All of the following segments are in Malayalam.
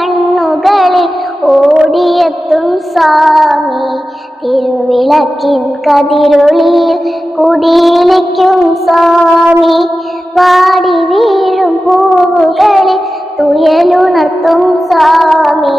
കണ്ണുകളിൽ ഓടിയെത്തും സ്വാമി. തിരുവിളക്കിൻ കതിരൊളിയിൽ കുടിയിലിക്കും സ്വാമി. വാടി വീഴും പൂവുകളിൽ തുയലുണർത്തും സ്വാമി.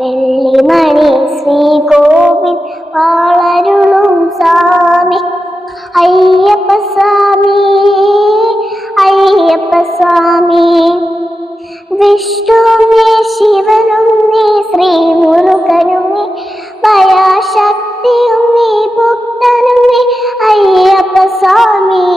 വെള്ളിമണി ശ്രീകോവിൽ വളരുളും സ്വാമി. അയ്യപ്പ സ്വാമി. വിഷ്ണുവും നീ ശിവനും നീ ശ്രീ മുരുകനും നീ ഭയാശക്തിയും നീ ഭക്തനും അയ്യപ്പ സ്വാമി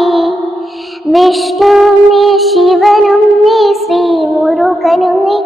വിഷ്ണുവും നീ ശിവനും നീ ശ്രീ മുരുകനും നീ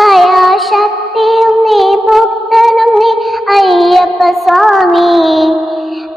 ഭയാശക്തിയും നീ ഭക്തനും നീ അയ്യപ്പ സ്വാമി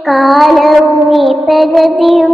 കാലവുമേ നീ പ്രഗതിയും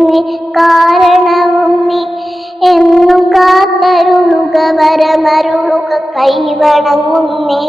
വരമരുളുക കൈവണങ്ങുന്നേ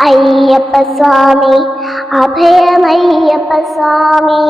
അയ്യപ്പ സ്വാമി അഭയമയ്യപ്പ സ്വാമി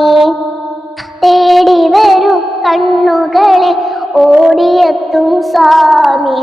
തേടി വരും കണ്ണുകളെ ഓടിയെത്തും സ്വാമി.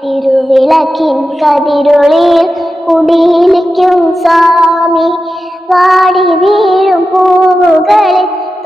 തിരുവിളക്കിൻ കതിരൊളിയിൽ കുടിയിലിക്കും സ്വാമി.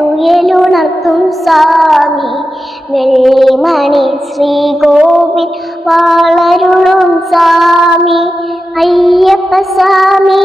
തുയലുണർത്തും സ്വാമി. വെള്ളിമണി ശ്രീകോവിൽ വളരുളും സ്വാമി. അയ്യപ്പ സ്വാമി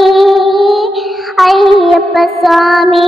അയ്യപ്പ സ്വാമി